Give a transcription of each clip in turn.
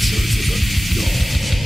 This is a no.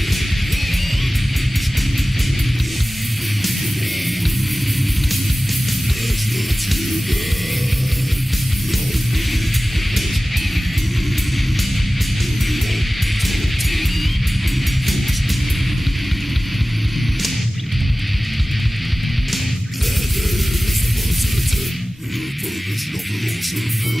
Symphony.